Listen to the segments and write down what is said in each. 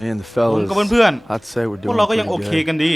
Me and the ผม fellas, กับเพื่อน I'd say we're ๆพว doing กเราก็ยังโอ pretty เค good. กันดี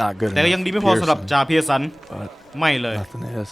Not good แต่ก็ enough ยังดี for ไม่พอสำหรับ Pearson, จ่าเพียสัน but ไม่เลย nothing is.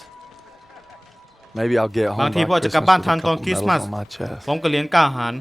Maybe I'll get home บางที by พ่อจะกลับ Christmas บ้าน with ทัน a ตอน couple คริสต์ medals มาส on my chest. พร้อมกับเหรียญกล้าหาญ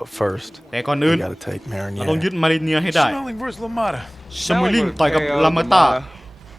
But first, แต่ก่อนอื่น we gotta take เราต้อง Marinier. ยึดมาริเนียให้ได้ Smelling versus Lamada. ชมูลิงต่อยกับ KO ลามาต้า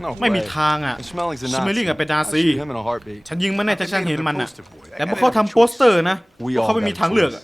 No ไม่มี way. ทางอะ And Schmelling's a ชมูลิง Nazi. อะเป็นนา I'd ซี shoot him in a heartbeat. ฉันยิงมันแน่ถ้าฉันเห็นมันอะ Poster boy. แต่พวกเขาทำโปสเตอร์นะพ We วก all เขาไม่มี got a ทางเลือก choice. อะ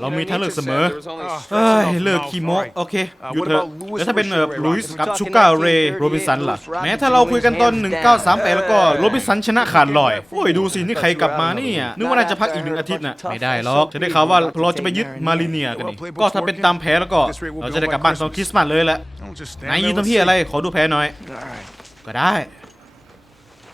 เรามีทางเลือกเสมอ There was only Ah. เอ้ย Enough เลิก mouth, คีโม alright. โอเค Uh, หยุด what เถอะ about Louis แล้วถ้าเป็น Sugar Ray ลุยส์ Robinson? กับชูการ์เรย์โรบินสันล่ะ แม้ถ้าเราคุยกันตอน 1938 แล้วก็โรบินสันชนะขาดลอย โอ้ยดูสินี่ใครกลับมาเนี่ย นึกว่าน่าจะพักอีกหนึ่งอาทิตย์น่ะ ไม่ได้หรอกจะได้ข่าวว่าเราจะไปยึดมาริเนียกันนี่ก็ถ้าเป็นตามแผนแล้วก็ เราจะได้กลับบ้านตอนคริสต์มาสเลยแหละ Don't just ไหน stand ยื there. นตรง Let's ที่ see. อะไรขอดูแผลหน่อย Alright. ก็ได้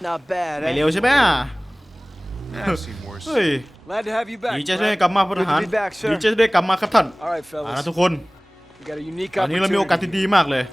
Not bad, ไม่ eh? เร็วใช่ไหม I've seen worse. เฮ้ย Glad to have you back. ดีใจที่ได้ Brad. กลับมาพลทหาร Good to be back, sir. ดีใจที่ได้กลับมาครับท่าน All right, เอาละ fellas. ทุกคน We got a unique ตอนนี้เรามีโอกาสที่ opportunity. ดีมากเลย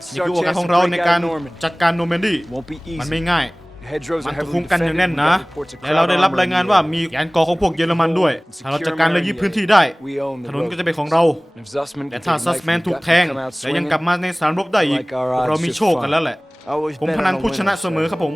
It's นี่ our คือโอกาส chance ของ to เรา break ใน out การ of Norman. จัดการโนแมนดี้ Won't be มัน easy. ไม่ง่าย Hedgerows มั are นถูก heavily คุมกันอย่าง defended. แน่น We've นะ got reports of และเราได้รับ crowd รายงาน armor ว่า in the มียานกอของพวกเยอรมันด้วย ถ้าเราจัดการและยึดพื้นที่ได้ We own ถ the นน road. ก็จะเป็นของเรา And if Zussman แต่ can ถ้า take a ซัส knife แมน in the ถูก gut แทง and come out และยัง swinging, กลับมาในสนามรบได้อีก Like our พวกเรา odds มี just โชคกันแล้วแหละ I always ผม bet พนัน on a ผู้ชนะ winner, เสมอ sir. ครับผม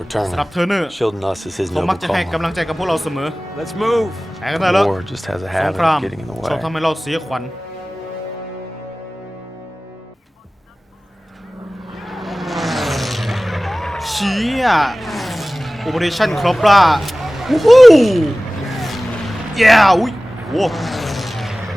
For สำหรับ Turner, เทอร์เนอร์ shielding us is his เขามัก noble จะให้ calling. กำลังใจกับพวกเราเสมอ Let's move. แพ้กันได้แล้ว War just has a สง habit คราม of getting in the ชอบ way. ทำให้เราเสียขวัญ เชี่ย Operation Cobra วู้ฮู้เย้อุ้ยโว้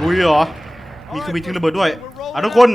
ลุยเหรอ มีเครื่องบินทิ้งระเบิดด้วย อะทุกคน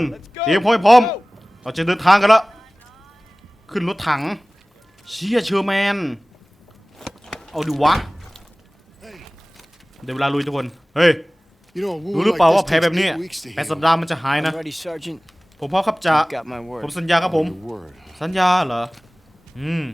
เตรียมพร้อมให้พร้อม เราจะเดินทางกันแล้ว ขึ้นรถถัง เชี่ยเชอร์แมน เอาดิวะ เดี๋ยวเวลาลุยทุกคน เฮ้ย You know, a wound รู้หรือเปล่า like ว่า this แผล takes แบบนี้ eight weeks to แปด heal. สัปดาห์มันจะหายนะ I'm ready, Sergeant. ผมพ่อครับจะ Got my ผม word. สัญญาครับผม Your word. สัญญาเหรอ อืม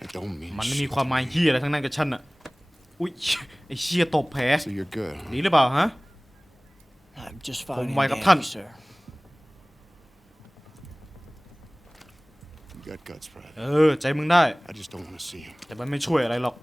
That don't mean มันไม่มี shit. ความหมายเฮียอะไรทั้งนั้นกับฉันอะอุ้ยไอเชียตบแผล So you're good. huh? ดีหรือเปล่าฮะ I'm just Không fine. may and gặp thân. dandy, You got guts, Brad. เออ ใจมึงได้ I just don't want to see him. แต่มันไม่ช่วยอะไรหรอก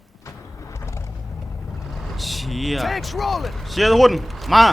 เชีย Tanks rolling. เชียทุกคนมา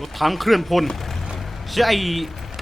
รถถังเคลื่อนพล เชียไอ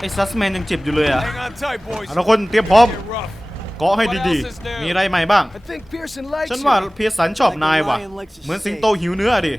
ไอซัสแมนยังเจ็บอยู่เลยอะ Hang on tight, boys. เอาทุกคนเตรียมพร้อม Get rough. เกาะให้ดีๆ มีอะไรใหม่บ้าง I think Pearson likes ฉันว่า you. เพียสันชอบนายว่ะ เหมือนสิงโตหิวเนื้อดิ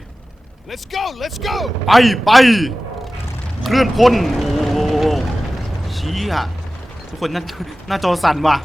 Let's go. Let's go. ไปไป เคลื่อนพล โอ้โหชี้อะทุ กคนหน้าหน้าจอสั่นว่ะ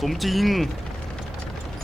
สมจริง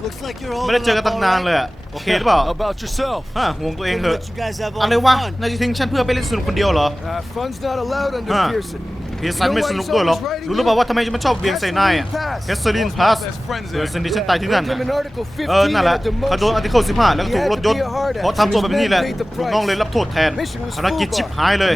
Looks like you're ไม่ได้ holding เจอกัน up ตั้ง all นาน right. เลยอะโอเคหรือเปล่า How about yourself? ฮะห่วงตัวเอง Good เถ to อะ let you guys have all อะไร the วะ fun. นายจะทิ้งฉันเพื่อไปเล่นสนุกคนเดียวเหรอ Uh, fun's not allowed under Huh. Pearson. เพียสันไม่สนุกด้วยหรอก รู้หรือเปล่าว่าทำไมมันชอบเวียงใส่นายอะเฮสเซอรินพาสเพื่อนสนิทฉันตายที่นั่น Him น่ะ in Article 15เออ นั่นแหละ and a เขาโดน demotion. อาร์ติเคิล15 แล้วก็ถูกรถยนต์เพราะทำตัวแบบนี้แหละลูกน้องเลยรับโทษแทนภารกิจชิบหายเลย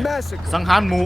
สังหารหมู่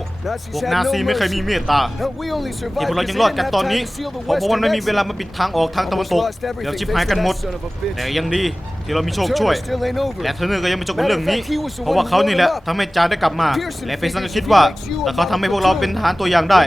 พวกนาซีไม่เคยมีเมตตา No, we only ที่ survived พวกเรา because ยัง they รอด didn't กัน have ตอน time นี้ to seal the เพราะเพราะมันไม่มี western เวลา exit. มาปิดทางออกทางตะวันตก Almost lost everything เดี๋ยวชิบ thanks หาย to กันหมด that son of a bitch. แต่ยังดีที่เรามีโชคช่วย Turner still ain't over และ it. เทอร์เนอร์ก็ยังไม่จบกับเรื่องนี้ เพราะว่าเขานี่แหละทำให้จาได้กลับมา และเฟซันก็คิดว่าแต่เขาทำให้พวกเราเป็นทหารตัวอย่างได้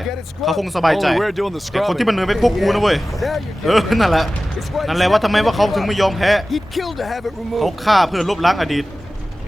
เขาคงสบายใจ Only we're doing the แต่คนที่มัน scrubbing. เหนื่อยเป็นพวกกูนะเว้ย Now you're เออ getting it. นั่นแหละ It's why นั่นแหละว่าทำไมว่าเขาถึงไม่ยอมแพ้ He'd kill to have it เขา removed. ฆ่าเพื่อลบล้างอดีต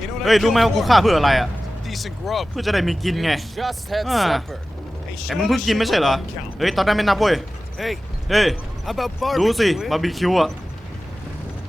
You know what เฮ้ย I รู้ไหม killed ว่ากู for? ฆ่าเพื่ออะไรอะ Decent grub. เพื่อจะได้มีกินไง Just had Ah. supper. Hey, แต่ shut มึง up เพิ่ง and กิน shit ไม่ใช่เหรอ doesn't count. เฮ้ยตอนนั้นไม่นับเว้ย Hey, เฮ้ย how about ดู barbecue? สิ eh? บาร์บีคิวอะ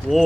โอ้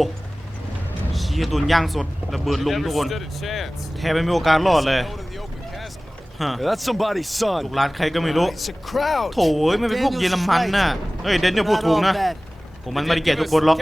เชี่ยโดนย่างสดระเบิดลง Never ทุกคน stood a chance. แทบไม่มีโอกาสรอดเลย Go to the open casket. Yeah, that's somebody's ลู son. กหลานใครก็ไม่รู้ It's a crowd. โถเอ้ยมันเป็นพวกเยอรมันน่ะเฮ้ยเดนเนี่ยพูด Not ถูก all นะ bad. ผมมันไม่ได้เกลียดทุกคนหรอก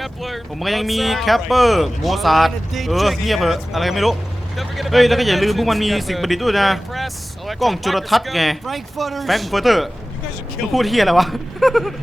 ผมก็ยังมีแคปเปอร์โมซาร์ดเออเงียบเถอะอะไรก็ไม่รู้ Don't forget about เฮ้ยแล้วก็อย่า the ลืมพวกมันมี got สิ่ง the ประดิษฐ์ด้วยนะ printing press, กล้องจุลทรรศน์ไง Frankfurters. แฟรงก์เฟิร์เตอร์ You guys are มึง killing พูด me. เฮียอะไรวะ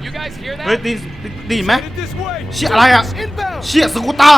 You guys hear เฮ้ย that? ดีดีดีไหม Headed this way. เชี่ยอะไรอะ Inbound. เชี่ยสกูต้า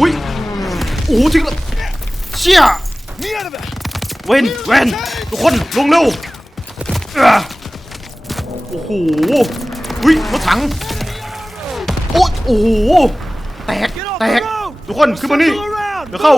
อุ้ยโอ้โหทิ้งแล้วเชี่ย Me out of that. เวนเวนทุกคนลงเร็วโอ้โหอุ้ยรถถังโอ้โอ้โหแตกแตกทุกคนขึ้นมานี่เดี๋ยวเข้า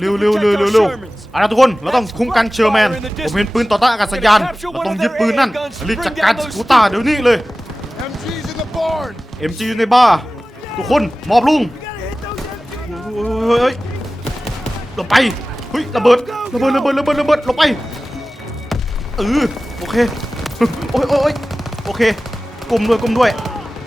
เร็วเร็วเร็วเร็วเร็วเอาละทุกคนเราต้องคุ้มกันเชอร์แมนผมเห็นปืนต่อต้านอากาศยานเราต้องยึดปืนนั่นรีบจัดการสกูต้าเดี๋ยวนี้เลย MG อยู่ในบ้าทุกคนมอบลุงเฮ้ยเราไป เฮ้ยระเบิดระเบิดระเบิดระเบิดระเบิดลบไปเออโอเคโอ้ยโอ้ยโอเคกลมด้วยกลมด้วย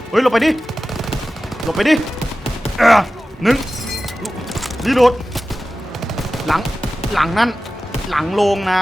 เฮ้ยลบไปดิลบไปดิเออหนึ่งรีโหลดหลังหลังนั่นหลังโลงนะ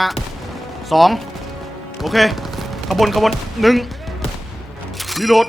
สองโอเคขบวนขบวนหนึ่งรีโหลด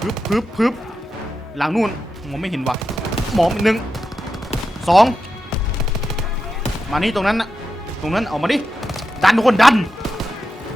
พึบพึบพึบหลังนู่นมองไม่เห็นว่ะหมอหนึ่งสอง มานี่ตรงนั้นนะตรงนั้นเอามาดิดันทุกคนดัน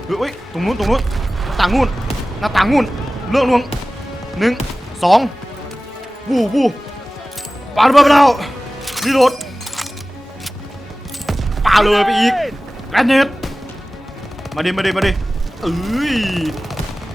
เฮ้ยตรงนู้นตรงนู้นหน้าต่างนู้นหน้าต่างนู้นเลือกลวงหนึ่งสองวู้วู้ปาระเบิดไปแล้วรีโหลดปาเลยไปอีกแกรนเนตมาดิมาดิมาดิเอ้ย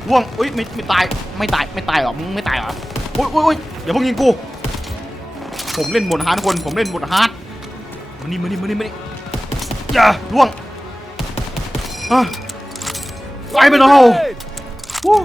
ว่วงเอ้ยไม่ไม่ตายไม่ตายไม่ตายหรอมึงไม่ตายหรอโอ้ยโอ้ยโอ้ยอย่าพิ่งยิงกูผมเล่นบทฮาร์ดทุกคนผมเล่นบทฮาร์ด มานี่มานี่มานี่มานี่อย่าล่วงอะไฟไปหน่อยวู้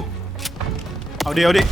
เอาดิเอาดิ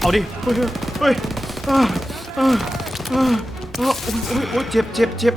เอาดิเฮ้ยเฮ้ยอ่าอ่าอ่าโอ้ยโอ้ยเจ็บเจ็บเจ็บ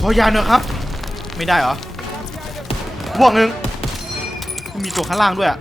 ขอยาหน่อยครับ ไม่ได้เหรอพวกหนึ่งมีตัวข้างล่างด้วยอะ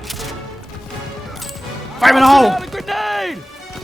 ไฟไปหน่อย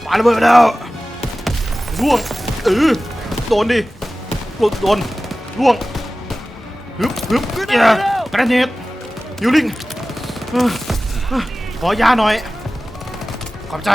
ปาระเบิดไปแล้วร่วงเออโดนดิ โดนโดนร่วงฮึบฮึบเอย่ากระเนตยูริงขอยาหน่อย ขอบใจ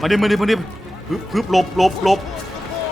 มาดิมาดิมาดิฮึบฮึบหลบหลบหลบ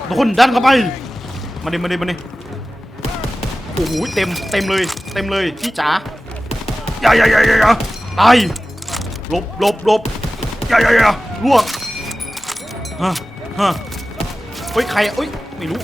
โดนดันเข้าไป มาดิมาดิมาดิโอ้โหเต็มเต็มเลยเต็มเลยพี่จ๋าอย่าอย่าอย่าอย่าอย่าตายหลบหลบหลบอย่าอย่าอย่าร่วงฮะฮะเฮ้ยใครอะเอ้ย ไม่รู้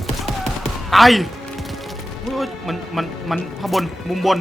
ตายเฮ้ยเฮ้ยมันมันมันข้างบนมุมบน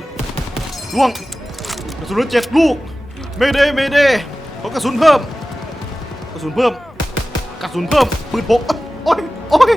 ล่วงกระสุนเหลือเจ็ดลูกไม่ได้ไม่ได้ขอกระสุนเพิ่ม กระสุนเพิ่ม กระสุนเพิ่มปืนพกโอ้ยโอ้ย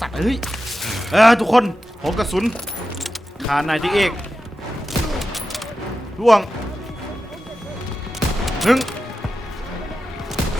สัตว์เอ้ยเออทุกคนขอกระสุนขานายที่เอกล่วงหนึ่ง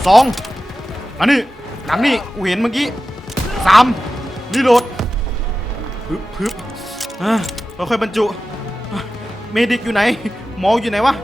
สองอันนี้หลังนี่กูเห็นเมื่อกี้ สามรีโหลดพึบพึบอะค่อยบรรจุเมดิกอยู่ไหน หมออยู่ไหนวะ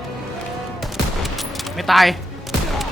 ไม่ตาย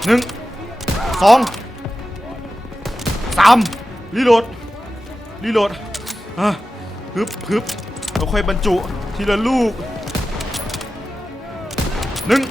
หนึ่งสองสามรีโหลดรีโหลดอะพึบพึบค่อยบรรจุทีละลูกหนึ่ง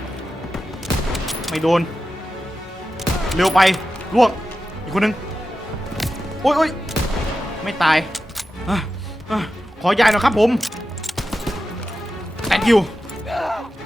ไม่โดน เร็วไปล่วงอีกคนหนึ่ง อ้ยโอ้ยไม่ตายอะอะขอยายหน่อยครับผมแตงคิว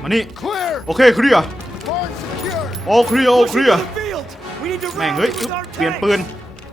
มานี่ Clear! โอเคเคลียร์ Barn secure! โอเคลียร์โอเคลียร์ Field! We need to แม่ง run! เฮ้ย This อึ๊ is บ our เปลี่ยน tank! ปืน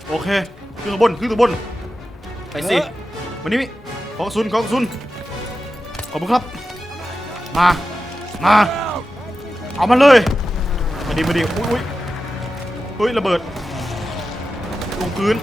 โอเค ขึ้นตัวบน ขึ้นตัวบน ไปสิมานี่ขอกระสุนขอกระสุน ขอบคุณครับ มา มา เอามันเลย มาดิมาดิอุ้ยอุ้ยเฮ้ยระเบิด ลงพื้น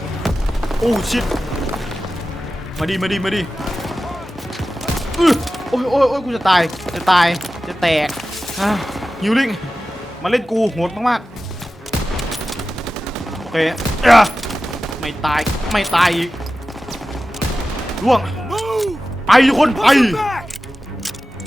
โอ้ชิดมาดิมาดิมาดิโอ้ยโอ้ยโอ้ยกูจะตายจะตายจะแตกอะฮิวลิงมาเล่นกูโหดมากๆโอเคอะไม่ตายไม่ตายอีกล่วงไปทุกคนไป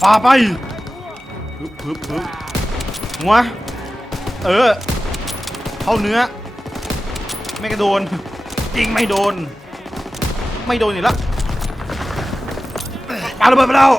ป่าไปฮึบฮึบฮึบหัวเออเข้าเนื้อไม่กระโดน ยิงไม่โดน ไม่โดนอีกแล้วปาระเบิดไปแล้ว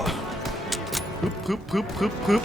พึบพึบพึบพึบพึบ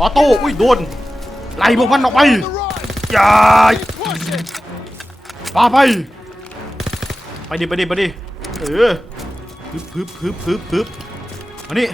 ออโต้อุ้ยโดนไล่พวกมันออกไปอย่าปาไป ไปดิไปดิไปดิเออพึบพึบพึบพึบพึบมานี่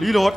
รีโหลด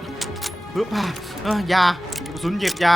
พึบอะเอ้ยากระสุนเหย็บยา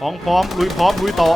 ของพร้อมลุยพร้อมลุยต่อ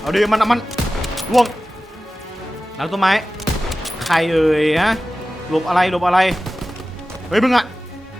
เอาดิมันอามันล่วง หลังต้นไม้ใครเอ่ยฮะหลบอะไรหลบอะไรเฮ้ยมึงอะ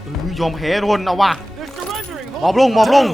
เออยอมแพ้โดนเอาว่ะหมอบลงหมอบลง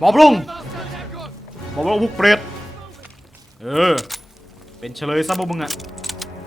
หมอบลงหมอบลงพวกเปรตเออเป็นเฉลยซะพวกมึงอะ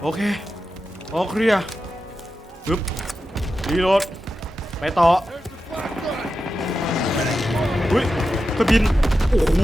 โอเคโอเคลียปึ๊บรีโหลดไปต่ออุ้ยเครื่องบินโอ้โห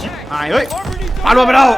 ชิบหายเฮ้ยปาดลงไปแล้ว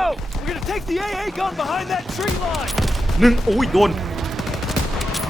take the AA gun behind that tree line. หนึ่งโอ้ยโดน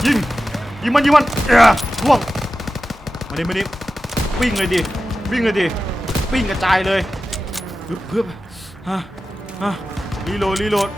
ยิง ยิงมันยิงมันเอ้อล่วงมาดิมาดิวิ่งเลยดิวิ่งเลยดิวิ่งกระจายเลยพึบพึบฮะฮะรีโหลดรีโหลด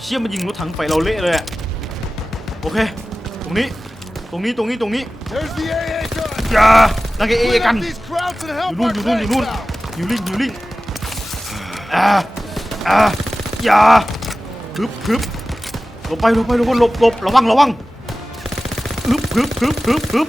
เชี่ยมันยิงรถถังไฟเราเละเลยอะโอเค ตรงนี้ ตรงนี้ ตรงนี้ ตรงนี้ There's the AA gun. อย่าตั้งใจเอ Clean กัน up these crowds and อ help ยู่นู่น our อยู่นู่น อยู่นู่น tanks out. อยู่ลิงอยู่ลิงอ่า อ่าอย่าฮึบฮึบหลบไปหลบไปหลบไปหลบหลบระวังระวังฮึบฮึบฮึบฮึบฮึบ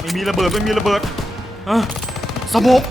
ไม่มีระเบิดไม่มีระเบิดอะสโมก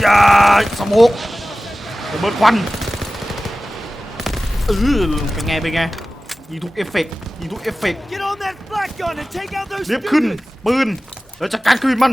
อย่าสโมกระเบิดควันเออเป็นไงเป็นไงยิงทุกเอฟเฟกต์ยิงทุกเอฟเฟกต์ Get on that flak gun and take out those เรียบขึ้น students. ปืนแล้วจัดการคืนมัน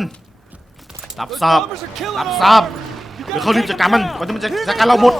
รับ Those ทราบ bombers are killing รับ our ทราบ armor. You เดี๋ยวเขารีบจัดการมัน down. ก่อนที่มันจะจัดการเราหมด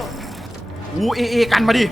อูเอเอกันมาดิ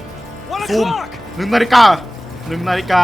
ซูมหนึ่งนาฬิกาหนึ่งนาฬิกา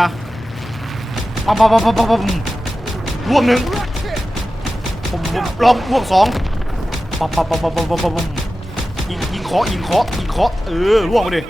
ปั๊มปั๊มปั๊มปั๊มปั๊มปั๊มร่วงหนึ่งผมลองร่วงสองปั๊มปั๊มปั๊มปั๊มปั๊มปั๊มปั๊มยิงยิงเคาะยิงเคาะยิงเคาะเออร่วงมาดิ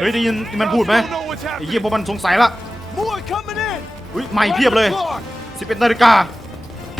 เฮ้ยได้ยินมันพูดไหมไอ้เหี้ยพวกมันสงสัยละอุ้ยไม่เพียบเลย 11นาฬิกา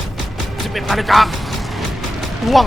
11นาฬิกา ล่วง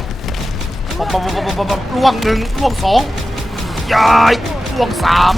บบบบบบล่วงหนึ่งล่วงสองยายล่วงสาม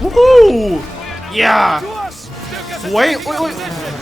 วู้ฮู้ย่าสวยโอ้ยโอ้ย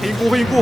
ยิงกูยิงกู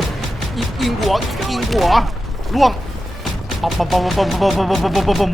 ยิงยิงหัวยิงหัวล่วงปั๊บปั๊บปั๊บปั๊บปั๊บปั๊บปั๊บปั๊บปั๊บบ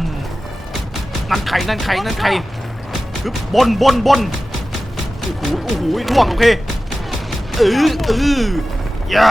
นั่นใครนั่นใครนั่นใครฮึบบนบนบนโอ้โหโอ้โหล่วงโอเคเออเออย่า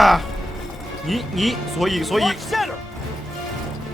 งี้งี้สวยอีกสวยอีก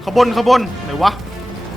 ขบวนขบวนไหนวะ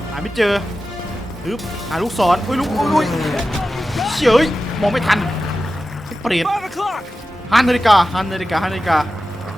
หาไม่เจอฮึบหาลูกศรอุ้ยลูกอุ้ยอุ้ยเฉยมองไม่ทันไอ้เปรตห้านาฬิกาห้านาฬิกาห้านาฬิกา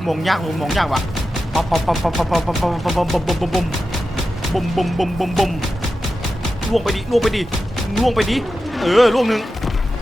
มองยากมองยากว่ะปั๊บปั๊บปั๊บปั๊บปั๊บปั๊บปั๊บปั๊บปั๊บปั๊บปั๊บปั๊บบุมบุมบุมบุมบุมล่วงไปดิล่วงไปดิล่วงไปดิเออล่วงหนึ่ง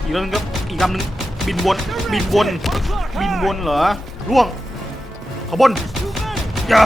อีกลำหนึงครับอีกลำหนึงบินวนบินวน One o'clock. บิน high. วนเหรอล่วงขบวน Too many. อย่า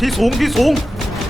ที่สูงที่สูง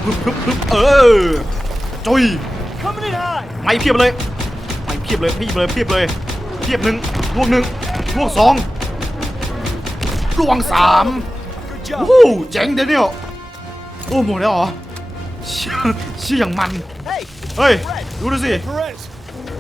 ฮึบฮึบฮึบเออจุย Coming in high. ไม่เพียบเลยไม่เพียบเลยเพียบเลยเพียบเลยเพียบหนึ่งล่วงหนึ่งล่วงสองล่วงสาม Good โอ้ job. โหเจ๋งเดนิเอลโอ้หมดแล้วเหรอเชี่ยเชี่ยอย่างมัน Hey, เฮ้ย ดูดูสิ Perez.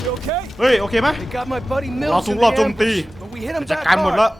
You okay? เฮ้ย โอเคไหม They got my buddy Mills เราถูก in รอบ the โจมตี ambush, but we hit him จัด back การหมด hard. แล้ว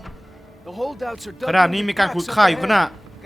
The holdouts are ขณะนี้มีการขุดค่ายอยู่ข้างหน้า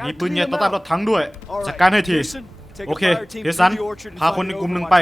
มีปืนใหญ่ต่อต้านรถถังด้วยจัดการให้ทีโอเคเฮสันพาคนในกลุ่มหนึ่งไป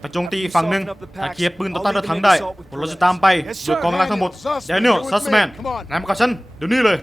ไปโจมตีอีกฝั่งหนึ่งถ้าเคลียร์ปืนต่อต้านรถถังได้พวกเราจะตามไปโดยกองกำลังทั้งหมดเดนิเอลซัสแมนนายมากับฉันเดี๋ยวนี้เลย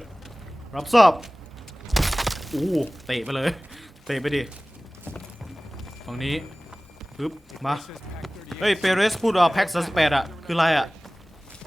รับทราบโอ้โหเตะไปเลย เตะไปดิฝั่งนี้ปึ๊บมาเฮ้ยเปเรสพูดว่าแพ็กซัสแปดอะคืออะไรอะ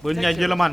ปืนใหญ่เยอรมัน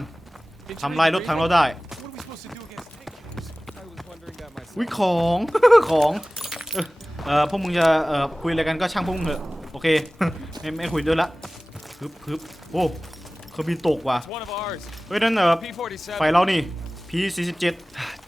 ทำลายรถถังเราได้ What are we supposed to do against tankers? I was wondering that myself. วิของ ของเออเออพวกมึงจะเอ่อคุยอะไรกันก็ช่างพวกมึงเถอะโอเค ไม่ไม่คุยด้วยละฮึบฮึบโอ้เครื่องบินตกว่ะ It's one of ours. เฮ้ยนั่นเออ P-47. ไฟเรานี่ P47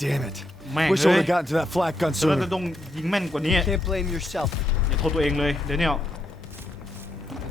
Damn it. แม่ง Wish I เล would ย have gotten to that flak gun เราจะ sooner. ต้องยิงแม่นกว่านี้ Can't blame yourself. อย่าโทษตัวเองเลยเดี๋ยวเนี่ย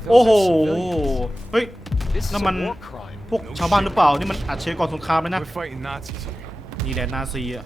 โอ้โหเฮ้ย This is No a man- war crime. พวกชาวบ้านหรือเปล่า นี่มันอาชญากรสงครามเลยนะ We're fighting Nazis here. นี่แหละนาซีอะ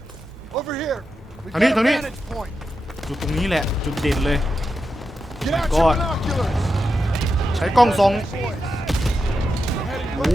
Over here. We Thằng đi, got a thằng đi. vantage point. จุดตรงนี้แหละจุดเด่นเลย Get My out God. your binoculars. ใช้กล้องส่องโอ้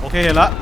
โอเคเห็นละ We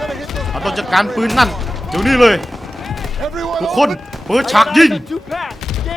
gotta hit those เราต้องจัดการปืนนั่นเดี๋ยวนี้เลย Everyone ทุกคน open. เปิดฉากยิง Two pack.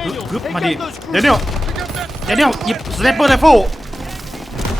ฮึบ Daniel, ฮึบ take มาดิ out those เดี๋ยวเนี่ย Pick up that เดี๋ยวเนี่ยหยิบสไนเปอร์ไรเฟิล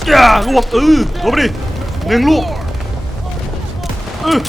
ย่าลวกเออลวกไปดิหนึ่งลูกเออ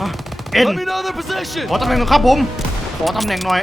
อะเอ็น Let me know their position. ขอตำแหน่งหน่อยครับผมข อตำแหน่งหน่อย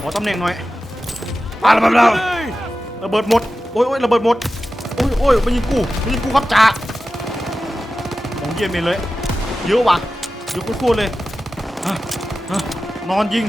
ขอตำแหน่งหน่อยปาระเบิดแล้วระเบิดหมด โอ้ยโอ้ยระเบิดหมด โอ้ยโอ้ยมันยิงกูมันยิงกูครับจ่าของเยี่ยมเลย เยอะว่ะเยอะโคตรๆเลยอะอะนอนยิง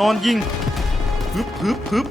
นอนยิงฮึบฮึบฮึบ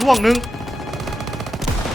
ล่วงหนึ่ง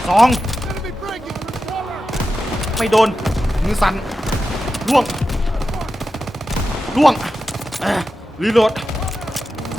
สอง enemy breaking through cover. ไม่โดน มือสั่นล่วงล่วงเอ่อ รีโหลด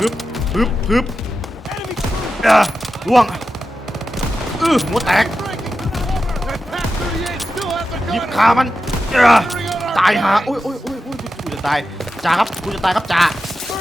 ฮึบฮึบฮึบเอ่อล่วงอือหัวแตกยิบขามันเอ่อตายหาโอ้ยโอ้ยโอ้ยโอ้ยกูจะตายจ่าครับกูจะตายครับจ่า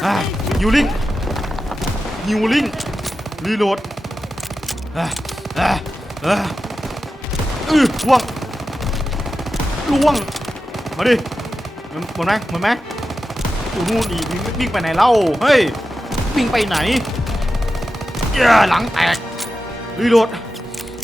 อะยูริงยูริงรีโหลดอะอะอะอือล่วงล่วงมาดิหมดไหมหมดไหม อยู่นู่นอีกวิ่งไปไหนเล่าเฮ้ยวิ่งไปไหนเย้หลังแตกรีโหลด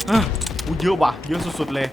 อะกูเยอะว่ะเยอะสุดๆเลย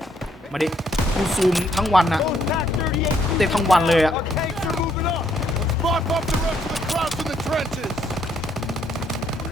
มาดิกูซูมทั้งวันนะเต็มทั้งวันเลยอะ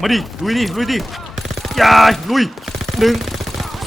มาดิลุยดิลุยดิย่าลุยหนึ่ง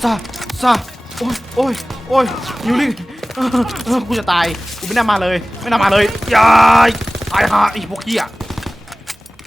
ซาซาโอ้ยโอ้ยโอ้ยยูริงเออกูจะตายกูไม่น่ามาเลย ไม่น่ามาเลยย่า ตายหาไอ้พวกเหี้ย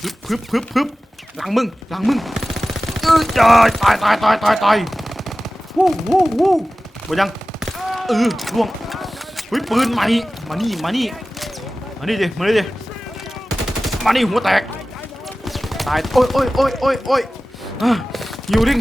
พึบพึบพึบพึบหลังมึงหลังมึงเอออย่าตายตายตายตายตายวู้วู้วู้หมดยังเออล่วงเฮ้ยปืนใหม่มานี่มานี่มานี่ดิมานี่ดิมานี่หัวแตกตายโอ้ยโอ้ยโอ้ยโอ้ยโอ้ยอะหิวดิ้ง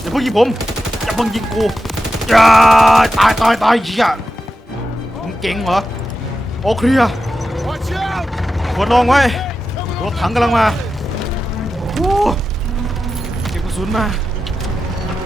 อย่าเพิ่งยิงผมอย่าเพิ่งยิงกูตายตายตายเหี้ยมึงเก่งเหรอโอเคลียร์ Watch out! กดลองไว้ Coming รถถังกำลังมาโอ้เก็บกระสุนมา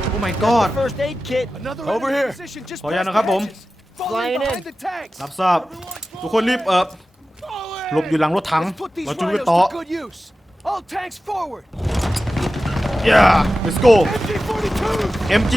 โอ้ my god First aid kit. Another Over enemy here. position just ขออนุญาต past นะครับ the ผม hedges. Falling Flying in. behind the tanks. รับทราบทุกคนรีบเอ่อ Fall หลบอยู่หลังรถถัง Let's put these เราจุดไป rhinos ต่อ to good use. All tanks forward. yeah let's go MG-42s. MG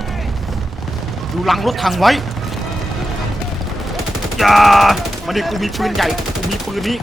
42อยู่หลังรถถังไว้ อย่ามาดิกูมีปืนใหญ่กูมีปืนนี้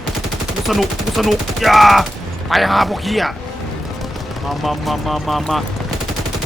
กูสนุกกูสนุกอย่าไปหาพวกเฮียมามามามามามา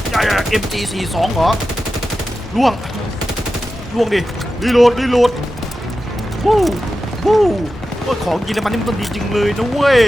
อย่าอย่า MG 42เหรอล่วงล่วงดิรีโหลดรีโหลดวู้วู้โอ้ยของกินแล้วมันนี่มันต้องดีจริงเลยนะเว้ย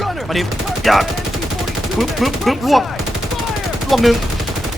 Gunner. มาดิอย่า MG-42 ปึ๊บปึ๊บ down ปึ๊บ right ล่วง side. Fire. ล่วงหนึ่ง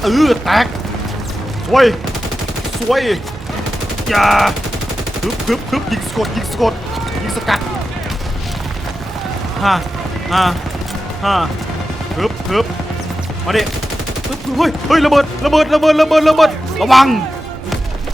เออแตกสวยสวยอย่า พึบพึบพึบยิงสกดยิงสกดยิงสกัดฮ่าฮ่าฮ่าพึบพึบมาดิปึ๊บปึ๊บเฮ้ยเฮ้ยระเบิดระเบิดระเบิดระเบิดระเบิดระวัง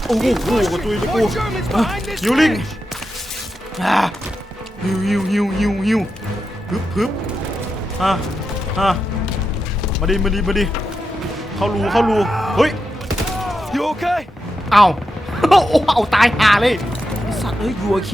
โอ้โหโอ้โหกระตุยเลยกู More Germans behind this ฮิวลิง ridge. อ่าฮิวฮิวฮิวฮิวฮิวพึบพึบฮ่าฮ่ามาดิมาดิมาดิเข้ารูเข้ารูเฮ้ย You okay? เอา โอ้เอาตายหาเลยไอ้สัตว์เอ้ยอยู่โอเค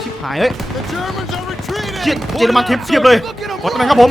ชิบหายเฮ้ย The Germans are retreating. เจียเจอรมันทิพย์เทียบเลยขอตำแหน่งครับผม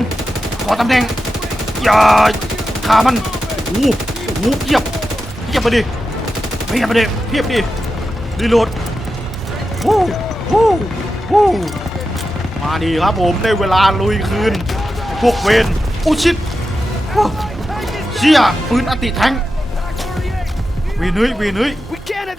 ขอตำแหน่งอย่าขามันโอ้โหโอ้โหเพียบเพียบไปดิเพียบไปดิเพียบดิรีโหลดวู้วู้วู้มาดีครับผมได้เวลาลุยคืน พวกเวนโอ้ชิดว้าวเชี่ยปืนอติแทงค์เวนเฮ้ยเวนเฮ้ย We can't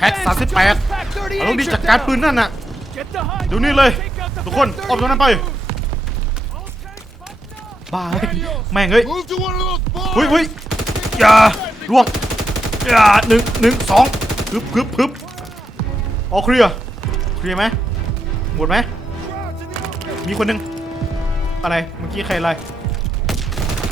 แพ็ก advance สามสิบ until แปด those Pac 38s เราต้องรีบ are จัดการ down. ปืนนั่นน่ะ Get the high ดูนี่เลย Take out the ทุกคน Pac ออกตรงนั้นไปบ้าเฮ้ยแม่งเฮ้ย Move to one of those bombs. เฮ้ยเฮ้ยอย่าล่วงอย่าหนึ่งหนึ่งสองพึบพึบพึบออกเคลียร์เคลียร์ไหมหมดไหมมีคนหนึ่งอะไรเมื่อกี้ใครอะไร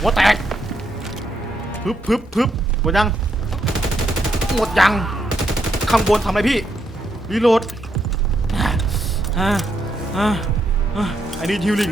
หัวแตกพึบพึบพึบหมดยังหมดยัง ข้างบนทำอะไรพี่รีโหลดอ่าอ่าอ่าไอ้นี่ทิวลิง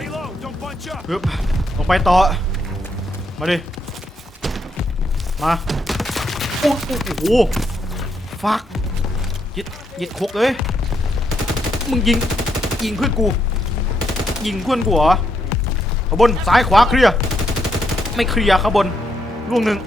ปึ๊บลงไปต่อ มาดิ มา โอ้โอ้โอ้โหฟักยิดยิดคุกเลย มึงยิง ยิงเพื่อนกู ยิงเพื่อนกูเหรอขางบนซ้ายขวาเคลียร์ ไม่เคลียร์ข้างบนล่วงหนึ่ง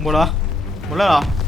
หมดเหรอ หมดแล้วเหรอโอ้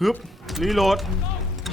ฮึบรีโหลด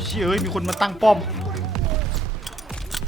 เชี่ยเอ้ยมีคนมาตั้งป้อม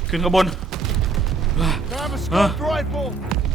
ขึ้นข้างบน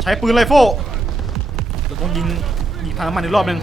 ใช้ปืนไรเฟิลเราต้องยิงยิงทางมันอีกรอบหนึ่ง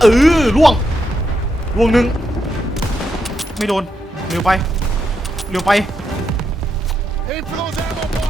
เออล่วงล่วงหนึ่งไม่โดนเร็วไปเร็วไป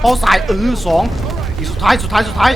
เป้าสายเออสองอีกสุดท้ายสุดท้ายสุดท้าย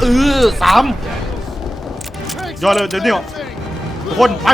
เออสาม Tanks Yo, are le- Daniel. advancing. ทุกคนไป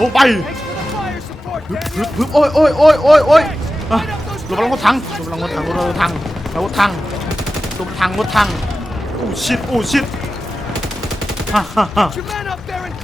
ลงไปฮึบฮึบโอ้ยโอ้ยโอ้ยโอ้ยโอ้ยหลบหลังรถถังหลบหลังรถถังรถถังรถถังรถถังรถถังโอ้ชิดโอ้ชิดฮ่าฮ่าฮ่า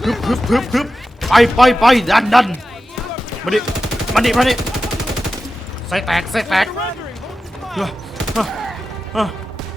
ฮึบฮึบฮึบฮึบไปไปไปดันดันมาดิมาดิมาดิใส่แตกใส่แตก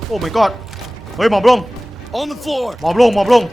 โอ้ my god เฮ้ยหมอบลง on the floor. หมอบลงหมอบลง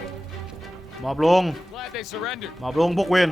หมอบลง Glad they surrendered. หมอบลงพวกเวน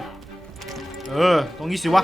เออ ตรงนี้สิวะ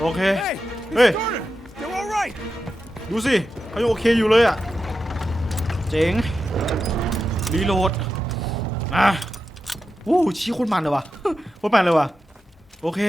โอเค Hey, Hey. Miss Turner, they're all right. ดูสิเขายังโอเคอยู่เลยอะ เจ๋ง รีโหลดอะวู้ชี้โคนมันเลยว่ะ โคนมันเลยว่ะ โอเค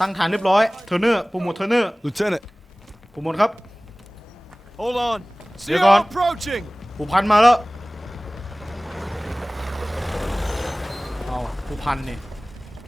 ตั้งฐานเรียบร้อย เทอร์เนอร์โปรโมทเทอร์เนอร์ Lieutenant, โปรโมทครับ Hold on. You're Zero gone. approaching. ผู้พันมาแล้ว เอา ผู้พันนี่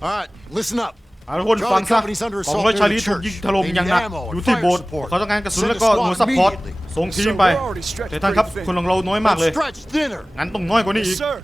All right, listen up. เอาทุกคนฟังซะ Company's under กอง assault ร้อย near ชาลี the ถูก church. ยิงถล่ม They อย่าง need หนัก ammo and อยู่ที่ fire โบสถ์ support. เขาต้องการกระสุน Send a แล้วก็ squad หน่วยซัพพอร์ต immediately. ส่งทีม Sir, ไป we're already stretched แต่ท่านครับ pretty thin. คนของเราน้อยมากเลย Let's stretch thinner. งั้นต้องน้อยกว่านี้อี Yes, ก sir.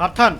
ครับท่าน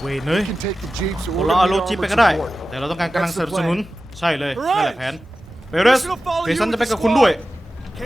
เวยเนย We can take the jeeps or เราเอา we're ร gonna ถ need จิ๊บไป armored ก็ได้ support. แต่เราต้องการกำลังสนับสนุน ใช่เลย Alright. นั่นแหละแผนเบเรส We're gonna follow เฟสัน you จะ with ไป the กับคุณด้วย Can't do ไ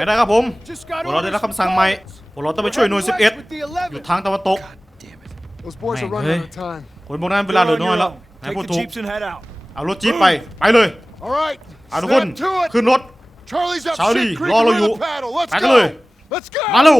ม่ it. ได้ครับผม Just got พวกเราได้รับ orders คำสั่ง from ใหม่ guards. พวกเราต้องไปช่วยหน่วย Heading west 11 with the อยู่ 11. ทางตะวันตก Those boys are Man, running hey. out of time. คนพวกนั้นเวลาเหลือน้อยแล้วให้ Take พูด the ถูก jeeps and head out. เอารถจี๊ปไปไปเลย All right, เอาทุกคน snap to it. ขึ้นรถ Charlie's up Charlie, shit creek rolo with you. the paddle. Let's Back away. go. Let's go. มาเร็ว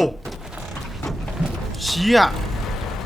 เชี่ย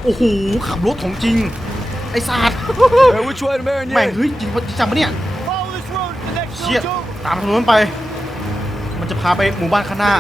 โอ้โหขับรถของจริง ไอ้สัตว์ Hey, which way to แม่ง Marigny? เฮ้ยจริงปะจริงจังปะเนี่ย Follow this road. The next เชี่ย zone's over. ตามถนนไป มันจะพาไปหมู่บ้านข้างหน้า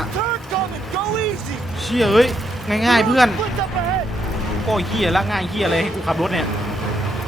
เชี่ยเอ้ยง่ายๆเพื่อน Split up ahead. โอ้ยเฮียละง่ายเฮียอะไรให้กูขับรถเนี่ย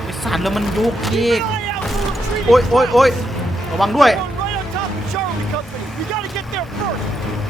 ไอสัตว์แล้วมันโยกเยกโอ้ยโอ้ยโอ้ยระวังด้วย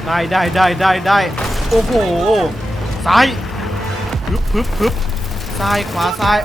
ได้ได้ได้ได้ได้โอ้โหซ้ายพึบพึบพึบซ้ายขวาซ้าย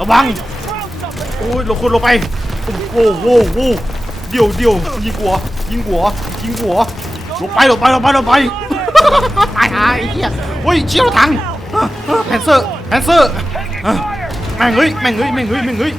ระวังโอ้ยเราคนเราไปโอ้โหโอ้โหเดี๋ยวเดี๋ยวยิงหัวยิงหัว ยิงหัวลงไปลงไปลงไปลงไปตายหาไอ้เหี้ยเฮ้ยเชี่ยวถังแพนเซอร์แพนเซอร์แม่งเฮ้ยแม่งเฮ้ยแม่งเฮ้ยแม่งเฮ้ย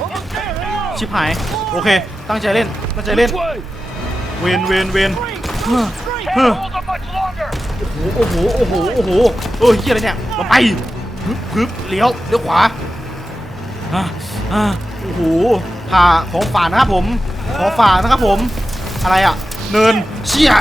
ชิบหายโอเค ตั้งใจเล่นตั้งใจเล่นเวนเวนเวนเฮ้อเฮ้อโอ้โหโอ้โหโอ้โหโอ้โหเอ้ยเฮียอะไรเนี่ยเราไปพึบพึบเลี้ยวเลี้ยวขวาอะอะโอ้โหผ่าของฝ่านะครับผม ของฝ่านะครับผม อะไรอะ เนินเชี่ย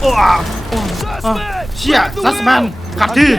โอ้อะโอ้อะเชี่ยซัสแมนขับที่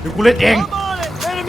เดี๋ยวกูเล่นเอง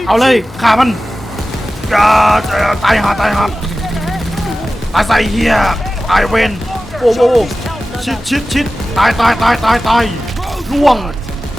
เอาเลยฆ่ามันอย่าตายหาตายหาตายใส่เฮียตายเวนโอ้โหชิดชิดชิดตายตายตายตายตายล่วง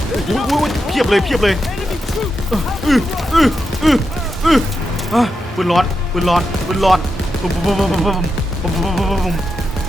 โอ้โหเพียบเลยเพียบเลยอืออืออืออืออะปืนร้อนปืนร้อนปืนร้อน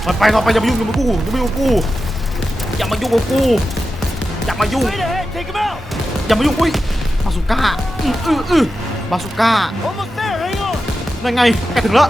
มันไปต่อไปอย่ามายุ่งอย่ามกูอย่ามายุ่งกับกูอย่ามายุ่งกับกูอย่ามายุ่งอย่ามายุ่งอุ้ยบาสุก้าอืออืออืบาสุก้า Almost there. Hang on. นั่นไงใกล้ถึงแล้ว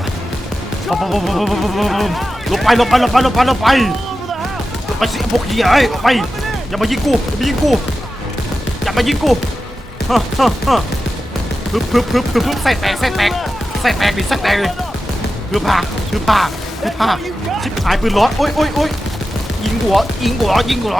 ปั๊บปั๊บปั๊บปั๊บปั๊บปั๊บปั๊บหลบไปหลบไปหลบไปหลบไปหลบไป All over the house. ไปสิพวกเหี้ยไอ้ยออกไปอย่ามายิงกูอย่ามายิงกูอย่ามายิงกูฮะฮะฮะพึบพึบพึบพึบพึบใส่แตกใส่แตกใส่แตกดิใส่แตกเลยพึบผาพึบผาพึบผา You ชิบหายปืนร้อนโอ้ยโอ้ยโอ้ยยิงหัวยิงหัวยิงหัว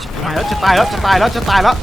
ชิบหายแล้วจะตายแล้วจะตายแล้วจะตายแล้ว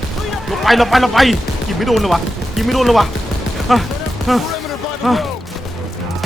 หลบไปหลบไปหลบไปยิงไม่โดนเลยวะยิงไม่โดนเลยวะ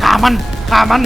ฆ่ามันฆ่ามัน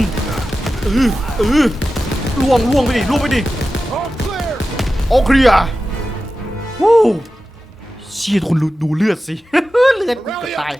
เออเออล่วงล่วงไปดิล่วงไปดิโอเคลียวู้เชี่ยทุกคนดูดูเลือดสิ เลือดกูกือบตาย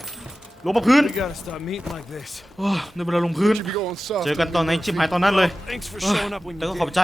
ลงมาพื้น We gotta stop meeting like this. โอ้ยในเวลาลงพื้น Should be going south. เจอกันตอนไหนชิบหายตอนนั้นเลย Thanks for เออ showing up when แต่ you ก็ did. ขอบใจ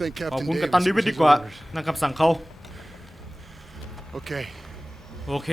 Thank ขอบ Captain คุณ Davis กัปตันดิวิด with ดี his กว่า orders. นั่งคำสั่งเขา Okay, โอเค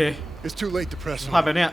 it's too late to press พลาด on. แบบเนี้ย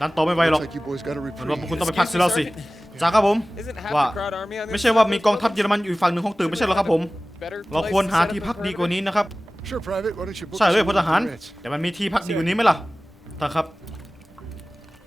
ดันต่อไม่ไหวหรอก Looks like you boys got a เหมือนว่าพวกคุณ reprieve. ต้องไปพักสิแล้วสิจ้าครับผม Isn't half ว่า the crowd army on the ไม่ other ใช่ side ว่า of มี this? กองทัพเยอรมันอยู่อีกฝั่งหนึ่งของตึกไม่ใช่เหรอครับผม Better เรา place ควร to หา set up ที่ a พักดีก perimeter? ว่านี้นะครับ Sure, Private. Why don't you book ใช่เลย us พลทหาร some minutes? แต่มันมีที่พักดีกว่านี้ไหมล่ะท่านครับ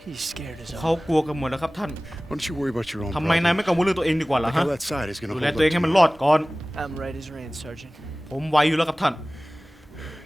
He's scared as เขากลัวกันหมดแล้วครับท่าน Why don't you worry about your own ทำไมนาย problem? ไม่กังวลเรื่องตัวเองดีกว่าล่ะ Like ฮะ how that side is gonna ดู hold แล up ตัวเองให้ to มัน you. รอดก่อน I'm right as rain, Sergeant. ผมไหวอยู่แล้วครับท่าน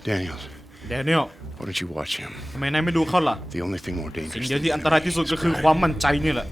Daniels, แดเนียล Why don't you watch him? ทำไมนายไม่ดูเขาล่ะ The only thing more สิ่ง dangerous เดียว than ที่อันตรายที่สุดก็คือความมั่นใจนี่แหละ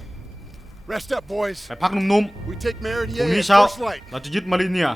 Rest up, boys. ไปพักนุ่ม We take ๆพรุ่ง Meridian นี้ at เช้า first light. เราจะยึดมาริเนีย